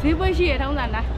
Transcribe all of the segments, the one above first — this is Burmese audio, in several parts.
ဈေးပွဲရှိရထုံးစံတိုင်း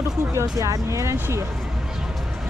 ခုမဟုတ်တစ်ခုပြောစရာအများတန်းရှိတယ်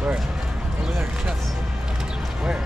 Where? Over there, chest. Where?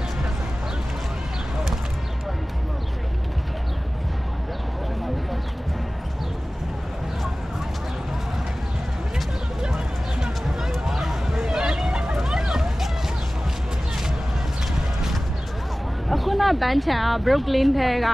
အခုနဘန်းချံက Brooklyn ထဲက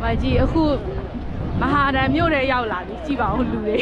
မကြီးအခု မဟာဒန်မြို့ထဲရောက်လာပြီကြည့်ပါဦးလူတွေ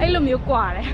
အဲ့လိုမျိုးကွာတယ်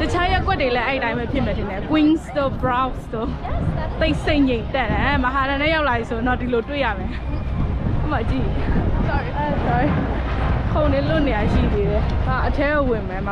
တခြားရက်ကွက်တွေလည်းအဲ့အတိုင်းပဲဖြစ်မယ်ထင်တယ် Queens တို့ Bronx တို့တိတ်ဆိတ်ငိမ်တက်တယ်မဟာဒန်ထဲရောက်လာပြီဆိုတော့ဒီလိုတွေ့ရမယ်အမကြည့် sorry sorry ခုံနေလွတ်နေရရှိသေးတယ်ဟာအထဲကိုဝင်မယ်မ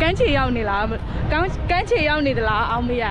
ကန်းချေရောက်နေလားကန်းကန်းချေရောက်နေသလားအောင်မရ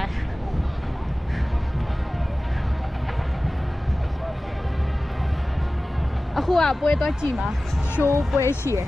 အခုကပွဲတော့ကြည့်မှာ show ပွဲရှိရယ်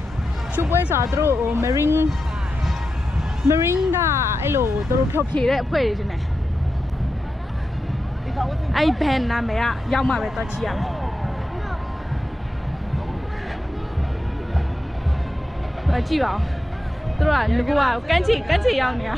show ပွဲဆိုတာသူတို့ဟို marine marine ကအဲ့လိုသူတို့ဖြောဖြေတဲ့အဖွဲ့တွေတင်တယ်အဲ့ band နာမည်ကရောက်မှပဲတော့ကြည့်ရမယ်အကြည့်ပါဦးသူတို့ကငကူကကန်းချီကန်းချီရောက်နေတာ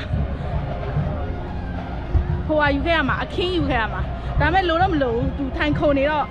ဟိုကယူခဲ့ရမှာအခင်းယူခဲ့ရမှာဒါပေမဲ့လိုတော့မလိုဘူးသူထိုင်ခုံနေတော့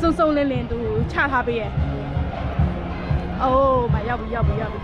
စုံစုံလင်းလင်းသူ ချထားပေးရဲ့အိုးမရောက်ပြီရောက်ပြီရောက်ပြီ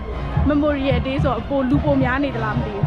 memorial day ဆိုတော့ပိုလူပိုများနေသလားမသိဘူး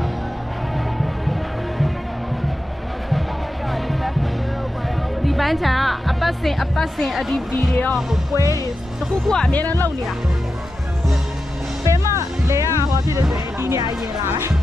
ဒီပန်းချာအပတ်စဉ်အပတ်စဉ် activity တွေရောဟိုပွဲတွေတစ်ခုခုကအများနဲ့လုပ်နေတာဘယ်မှလဲရဟောဖြစ်တယ်ဆိုရင်ဒီနေရာရင်လာတယ်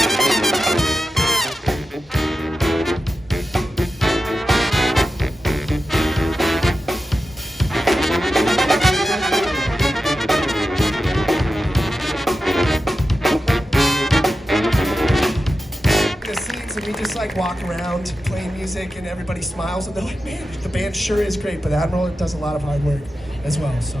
sure is great. But Admiral does a lot of hard work as well. So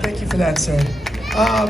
thank you for that, sir. Um,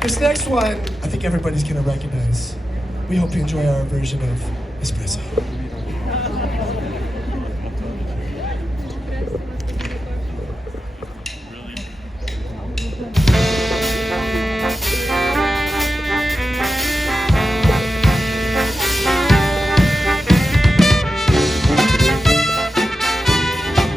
this next one, I think everybody's going to recognize. We hope you enjoy our version of Espresso. ။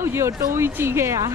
ဒီလူအုပ်ကြီးကိုတိုးကြီးကြည့်ခဲ့ရ။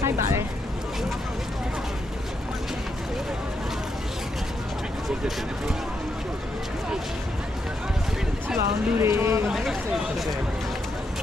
ဟိုက်ပါလေ။ဒီပါဦးလူတွေ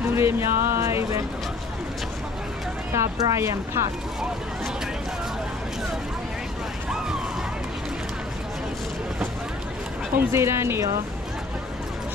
လူတွေအများကြီးပဲ။ဒါ Brian Park ပုံစံတန်းနေ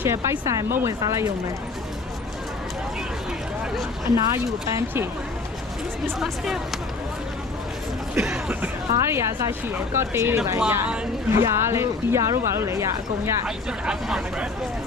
ရောရှယ်ပိုက်ဆိုင်မုတ်ဝင်စားလိုက်ရုံပဲအနာယူအပန်းဖြေ Miss Master ဘားတွေရအစားရှိရယ်ကော့တေးတွေပါရရလဲဒီရတို့ဘာလို့လဲရအကုန်ရ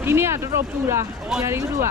ဒီနေ့ကတော်တော်ပူတာရာဒီဥတုကအ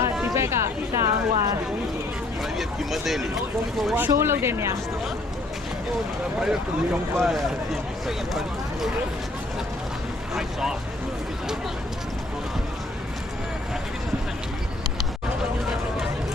ာဒီဘက်ကဒါဟိုဟာရှိုးလုပ်တဲ့နေရာ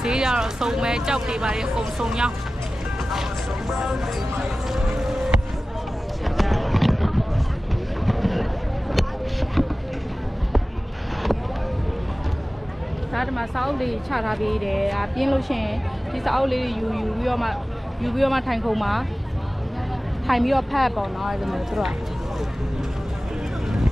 ဈေးရတော့စုံမဲကြောက်တွေပါလေအကုန်စုံရောက်ဒါဒီမှာစာအုပ်လေးချထားပေးတယ်ဒါပြင်းလို့ရှရင်ဒီစာအုပ် ထိုင်ခုံမှာထိုင်ပြီးတော့ဖတ်ပေါ့နော်အဲ့လိုမျိုးသူတို့က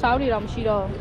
စာအုပ်တွေတော့မရှိတော့ဘူး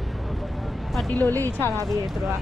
ဟာဒီလိုလေးချထားပေးတယ်သူတို့က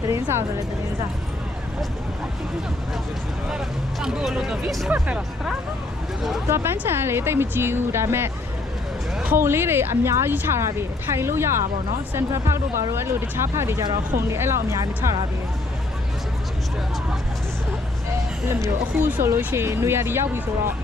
သတင်းစာဆိုလည်းသတင်းစာတော့ပန်းချံကလေတိတ်မကြည့်ဘူးဒါပေမဲ့ခုံလေးတွေအများကြီးချထားပြီထိုင်လို့ရတာပေါ့နော် Central Park တို့ဘာလို့အဲ့လိုတခြား park တွေကြတော့ခုံတွေအဲ့လောက်အများကြီးချထားပြီ အဲ့လိုမျိုးအခုဆိုလို့ရှိရင်နွေရာသီရောက်ပြီဆိုတော့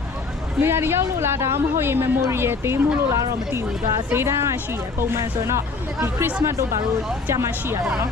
နွေရာသီရောက်လို့လားဒါမှမဟုတ်ရင် memory ရဲ့သေးမှုလို့လားတော့မသိဘူးဒါဈေးတန်းကရှိရပုံမှန်ဆိုရင်တော့ဒီ Christmas တို့ဘာလို့ကြာမှရှိရပါတော့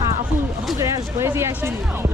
အာအခုအခုကလေးကဘွဲစရာရှိနေပြီလို့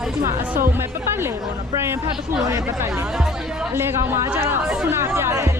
အဲဒီမှာအစုံမဲ့ပတ်ပတ်လေပေါ့နော် brand ဖတ်တစ်ခုလုံးရဲ့ပတ်ပတ်လေအလေကောင်မှာကျတော့ခုနပြတယ်လို့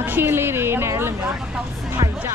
အခင်းလေးတွေနဲ့အဲ့လိုမျိုးထိုင်ကြ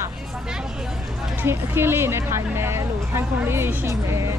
အခင်းအခင်းလေးတွေနဲ့ထိုင်မယ်လို့ထိုင်ခွန်လေးတွေရှိမယ်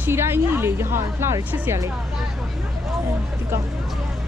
ခြီတိုင်းကြီးလေးဟာလှတယ်ချစ်စရာလေးဒီကောင်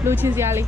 လိုချင်စရာလေး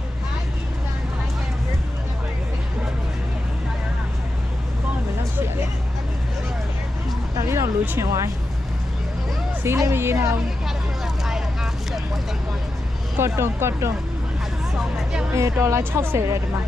ကောင်းမလားရှိရလေဒါလေးတော့လိုချင်ဝိုင်းဈေးလေးမရေးထားဘူးကော့တွန်ကော့တွန်အဲဒေါ်လာ60တဲ့ဒီမှာ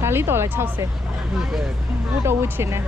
ဒါလေးဒေါ်လာ60ဝတ်တော့ဝတ်ချင်တယ်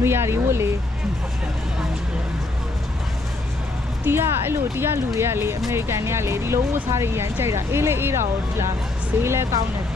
မရရီဝတ်လေတီးရအဲ့လိုတီးရလူတွေကလေအမေရိကန်တွေကလေဒီလိုဝတ်စားတွေရမ်းကြိုက်တာအေးလေးအေးတာကိုဒီလားဈေးလဲကောင်းတယ်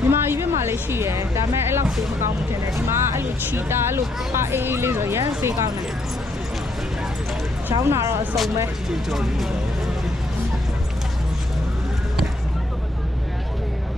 ညီမကြီးပြမှာလည်းရှိရယ်ဒါပေမဲ့အဲ့လောက်ဈေးမကောင်းဘူးထင်တယ်ဒီမှာအဲ့လိုချီတာအဲ့လိုပါအေးအေးလေးဆိုရမ်းဈေးကောင်းတယ်ရောင်းတာတော့အစုံပဲ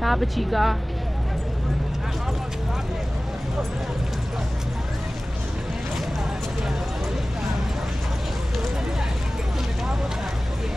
ဒါပချီကား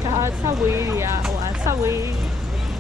ဒါဆက်ဝေးတွေကဟိုအဆက်ဝေး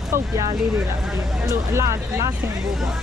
ပုတ်ပြားလေးတွေလားမသိဘူးအဲ့လိုအလားလားဆင်ဖို့ပေါ့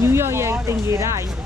နယူးယောက်ရဲ့တင်ကြီးဒါကြီး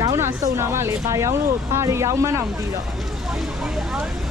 ရောင်းတာစုံတာမှလေဘာရောင်းလို့ဘာတွေရောင်းမှန်းတော့မသိတော့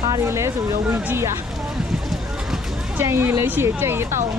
ဘာတွေလဲဆိုရောဝင်ကြည့်ရ ကြံရည်လည်းရှိရကြံရည်တောင်း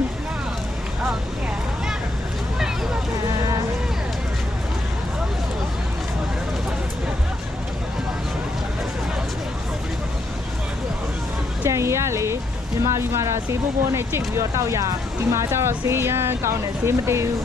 ကြံရည်ကလေမြန်မာပြည်မှာတော့ဈေးပိုးပိုးနဲ့ကြိတ်ပြီးတော့တောက်ရဒီမှာကျတော့ဈေးရမ်းကောင်းတယ်ဈေးမတည်ဘူး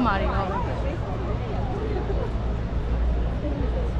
ဘုဘမာတွေရော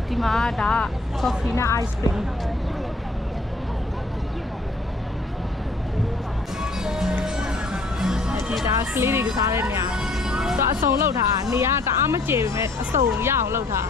ဒီမှာဒါ coffee နဲ့ ice cream ဒီဒါကလေးတွေကစားတဲ့နေရာသူအစုံလောက်ထားတာနေရာတအားမကျေပေမဲ့အစုံရအောင်လောက်ထား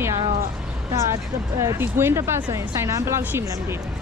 တာအိုင်တန်းနေရတော့ဒါဒီကွင်းတစ်ပတ်ဆိုရင်ဆိုင်တန်းဘယ်လောက်ရှိမလဲမသိဘူး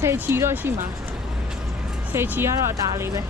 ဆယ်ချီတော့ရှိမှာဆယ်ချီကတော့အတားလေးပဲ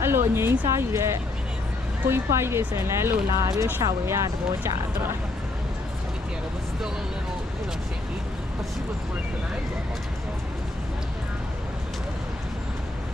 အဲ့လိုငိမ့်စားယူတဲ့ခွေးဖွားကြီးတွေဆိုရင်လည်းအဲ့လိုလာပြီးရှာဝယ်ရတဲ့ဘောကြတာတော့ It was still a little, you know, shaky, but she was worse than I was.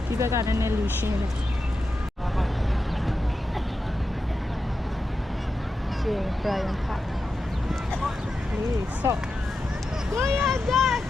ဒီဘက်ကနည်းနည်းလူရှင်းတယ်ရှ င်း Brian Park ဒီဆော့ကိုရဒတ်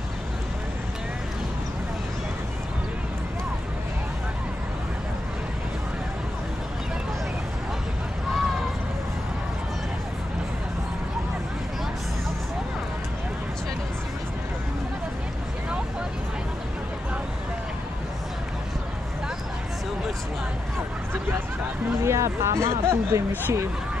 လူတွေကဘာမှအပူပင်မရှိဘူး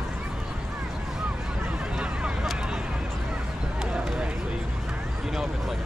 You know if it's like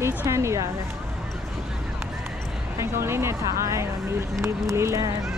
အေးချမ်းနေတာလေထိုင်ကုန်လေးနဲ့ထားရင်တော့နေနေဘူးလေးလန်းနေတာ